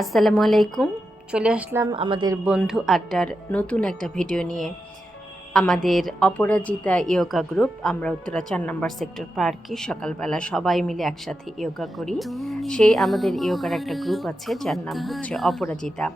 আসসালামু আলাইকুম। চলে আসলাম আমাদের বন্ধু আড্ডার নতুন একটা ভিডিও নিয়ে। আমাদের অপরাজিতা ইয়োগা গ্রুপ, আমরা উত্তরা চার নম্বর সেক্টর পার্কে সকালবেলা সবাই মিলে একসাথে ইয়োগা করি। সেই আমাদের ইয়োগার একটা গ্রুপ আছে, যার নাম হচ্ছে অপরাজিতা।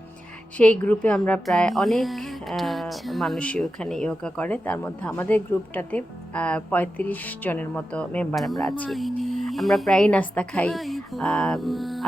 সেই গ্রুপে আমরা প্রায় অনেক মানুষই ওখানে ইয়োগা করে। তার মধ্যে আমাদের গ্রুপটাতে পঁয়ত্রিশ জনের মতো মেম্বার আমরা আছি। আমরা প্রায়ই নাস্তা খাই।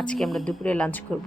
আজকে আমরা দুপুরে লাঞ্চ করব।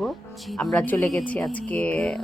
আমরা চলে গেছি আজকে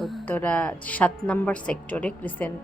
উত্তরা সাত নম্বর সেক্টরে ক্রিসেন্ট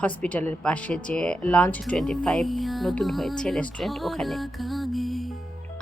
হসপিটালের পাশে যে লঞ্চ টোয়েন্টি ফাইভ নতুন হয়েছে রেস্টুরেন্ট ওখানে।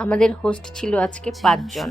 আমাদের হোস্ট ছিল আজকে পাঁচজন।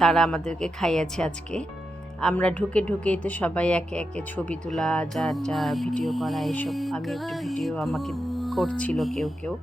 তারা আমাদেরকে খাইয়েছে আজকে। আমরা ঢুকে ঢুকেই তো সবাই একে একে ছবি তোলা যা যা ভিডিও করা, এসব। আমি একটু ভিডিও আমাকে করছিল কেউ কেউ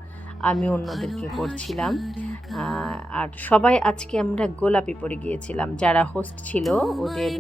আমি অন্যদেরকে করছিলাম। আর সবাই আজকে আমরা গোলাপি পরে গিয়েছিলাম। যারা হোস্ট ছিল ওদের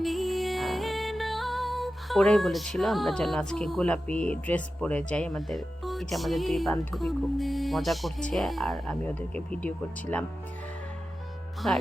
ওরাই বলেছিল আমরা যেন আজকে গোলাপি ড্রেস পরে যাই। আমাদের এটা আমাদের দুই বান্ধবী খুব মজা করছে আর আমি ওদেরকে ভিডিও করছিলাম।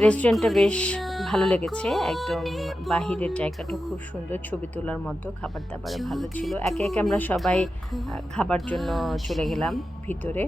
রেস্টুরেন্টটা বেশ ভালো লেগেছে। একদম বাহিরের জায়গাটা খুব সুন্দর, ছবি তোলার মতো খাবার দাবার ভালো ছিল। একে একে আমরা সবাই খাবার জন্য চলে গেলাম ভিতরে।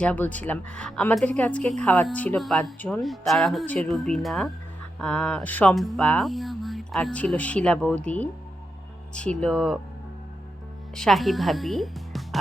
যা বলছিলাম, আমাদেরকে আজকে খাওয়াচ্ছিল পাঁচজন, তারা হচ্ছে রুবিনা শম্পা আর ছিল শিলা বৌদি, ছিল শাহি ভাবি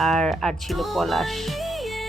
আর আর ছিল পলাশ।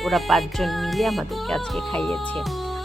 ওরা পাঁচজন মিলে আমাদেরকে আজকে খাইয়েছে।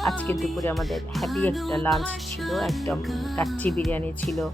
আজকে দুপুরে আমাদের হ্যাপি একটা লাঞ্চ ছিল একদম কাচ্চি বিরিয়ানি ছিল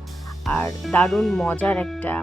আর দারুণ মজার একটা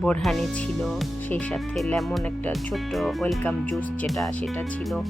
বোরহানি ছিল। সেই সাথে লেমন একটা ছোট্ট ওয়েলকাম জুস যেটা, সেটা ছিল।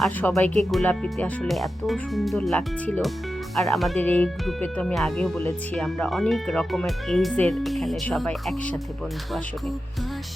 আর সবাইকে গোলাপিতে আসলে এত সুন্দর লাগছিল। আর আমাদের এই গ্রুপে তো আমি আগেও বলেছি, আমরা অনেক রকমের এইজের এখানে সবাই একসাথে বন্ধু আসলে।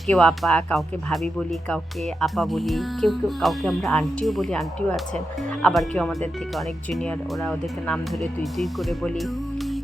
কেউ আপা কাউকে ভাবি বলি কাউকে আপা বলি কেউ কেউ কাউকে আমরা আন্টিও বলি আন্টিও আছেন। আবার কেউ আমাদের থেকে অনেক জুনিয়র ওরা ওদেরকে নাম ধরে তুই তুই করে বলি।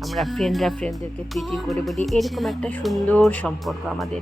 আমরা ফ্রেন্ডরা ফ্রেন্ডদেরকে তুই তুই করে বলি। এরকম একটা সুন্দর সম্পর্ক আমাদের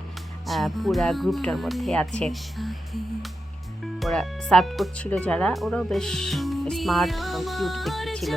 পুরা গ্রুপটার মধ্যে আছে। ওরা সার্ভ করছিল যারা ওরাও বেশ স্মার্ট এবং কিউট দেখতে ছিল।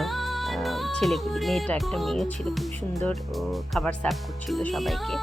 ছেলেগুলি, মেয়েটা একটা মেয়েও ছিল, খুব সুন্দর ও খাবার সার্ভ করছিল সবাইকে।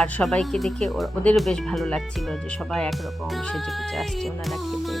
আর সবাইকে দেখে ওদেরও বেশ ভালো লাগছিল যে সবাই একরকম সেজে গুজে আসছে ওনারা খেতে।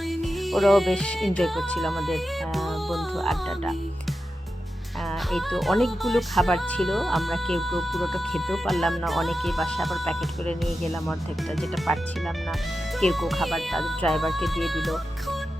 ওরাও বেশ এনজয় করছিল আমাদের বন্ধু আড্ডাটা। এই তো অনেকগুলো খাবার ছিল, আমরা কেউ কেউ পুরোটা খেতেও পারলাম না অনেকেই বাসা আবার প্যাকেট করে নিয়ে গেলাম অর্ধেকটা, যেটা পারছিলাম না। কেউ কেউ খাবার তাদের ড্রাইভারকে দিয়ে দিল।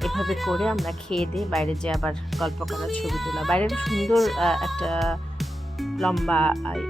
এভাবে করে আমরা খেয়ে দিয়ে বাইরে যেয়ে আবার গল্প করা ছবি তোলা। বাইরের সুন্দর একটা লম্বা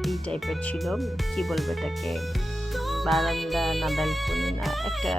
এই টাইপের ছিল, কি বলব এটাকে? বারান্দা না ব্যালকনি না, একটা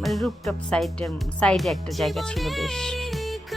মানে রুপটপ সাইডের সাইডে একটা জায়গা ছিল বেশ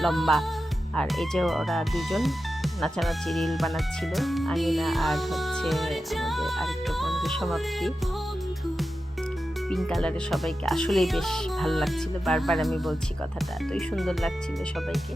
লম্বা। আর এই যে ওরা দুজন নাচানাচি রিল বানাচ্ছিল আমিনা আর হচ্ছে আমাদের আরেকটা বন্ধু সমাপ্তি। পিঙ্ক কালারের সবাইকে। আসলেই বেশ ভালো লাগছিল। বারবার আমি বলছি কথাটা। এতই সুন্দর লাগছিল সবাইকে।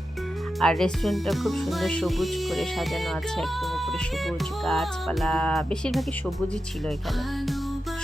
আর রেস্টুরেন্টটা খুব সুন্দর সবুজ করে সাজানো আছে। একদম উপরে সবুজ গাছপালা। বেশিরভাগই সবুজই ছিল এখানে।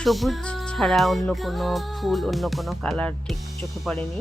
সবুজ ছাড়া অন্য কোনো ফুল, অন্য কোনো কালার ঠিক চোখে পড়েনি।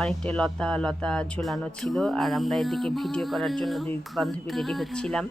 অনেকটা লতা লতা ঝোলানো ছিল। আর আমরা এদিকে ভিডিও করার জন্য দুই বান্ধবী রেডি হচ্ছিলাম।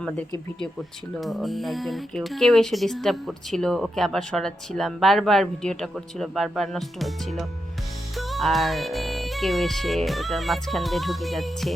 আমাদেরকে ভিডিও করছিল অন্য একজন কেউ কেউ এসে ডিস্টার্ব করছিল ওকে আবার সরাচ্ছিলাম বারবার ভিডিওটা করছিল বারবার নষ্ট হচ্ছিল। আর কেউ এসে ওটার মাঝখান দিয়ে ঢুকে যাচ্ছে।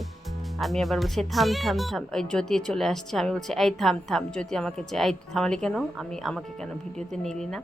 আমি আবার বলছি থাম থাম থাম। ওই জ্যোতি চলে আসছে আমি বলছি এই থাম থাম। জ্যোতি আমাকে চাই এই থামালি কেন? আমি আমাকে কেন ভিডিওতে নিলি না?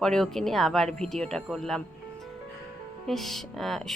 পরে ওকে নিয়ে আবার ভিডিওটা করলাম। বেশ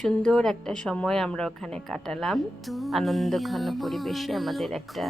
সুন্দর একটা সময় আমরা ওখানে কাটালাম। আনন্দঘন পরিবেশে আমাদের একটা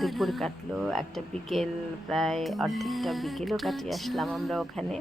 দুপুর কাটলো, একটা বিকেল প্রায় অর্ধেকটা বিকেলও কাটিয়ে আসলাম আমরা ওখানে।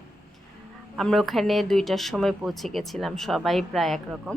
আমরা ওখানে দুইটার সময় পৌঁছে গেছিলাম, সবাই প্রায় একরকম।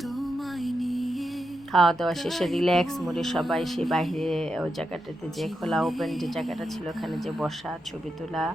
খাওয়া দাওয়া শেষে রিল্যাক্স মোডে সবাই সেই বাইরে ওই জায়গাটাতে যে খোলা ওপেন যে জায়গাটা ছিল ওখানে যে বসা, ছবি তোলা।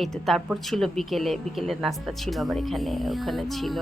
এই তো তারপর ছিল বিকেলে, বিকেলের নাস্তা ছিল আবার এখানে, ওখানে ছিল।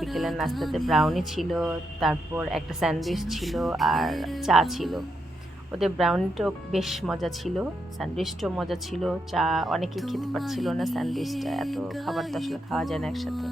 বিকেলের নাস্তাতে ব্রাউনি ছিল, তারপর একটা স্যান্ডউইচ ছিল আর চা ছিল। ওদের ব্রাউনিটাও বেশ মজা ছিল স্যান্ডউইচটাও মজা ছিল। চা অনেকেই খেতে পারছিল না স্যান্ডউইচটা এত খাবার তো আসলে খাওয়া যায় না একসাথে।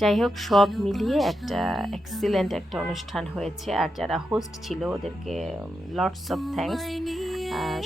যাই হোক, সব মিলিয়ে একটা এক্সিলেন্ট একটা অনুষ্ঠান হয়েছে আর যারা হোস্ট ছিল ওদেরকে লটস অফ থ্যাঙ্কস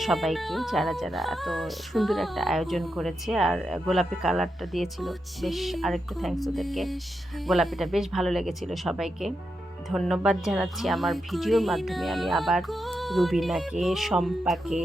সবাইকে যারা যারা এত সুন্দর একটা আয়োজন করেছে আর গোলাপি কালারটা দিয়েছিল, বেশ আরেকটু থ্যাঙ্কস ওদেরকে। গোলাপিটা বেশ ভালো লেগেছিল সবাইকে। ধন্যবাদ জানাচ্ছি আমার ভিডিওর মাধ্যমে। আমি আবার রুবিনাকে, শম্পাকে,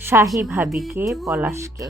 শাহি ভাবিকে, পলাশকে,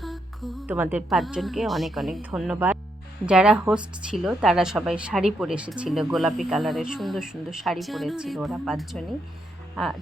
তোমাদের পাঁচজনকে অনেক অনেক ধন্যবাদ। যারা হোস্ট ছিল, তারা সবাই শাড়ি পরে এসেছিল। গোলাপি কালারের সুন্দর সুন্দর শাড়ি পরেছিল ওরা পাঁচজনই।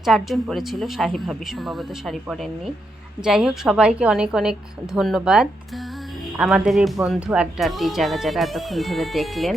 চারজন পড়েছিল। শাহি ভাবি সম্ভবত শাড়ি পরেননি। যাই হোক, সবাইকে অনেক অনেক ধন্যবাদ। আমাদের এই বন্ধু আড্ডাটি যারা যারা এতক্ষণ ধরে দেখলেন,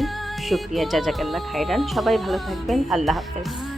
শুক্রিয়া জাজাকাল্লা খাইরান সবাই ভালো থাকবেন। আল্লাহ হাফেজ।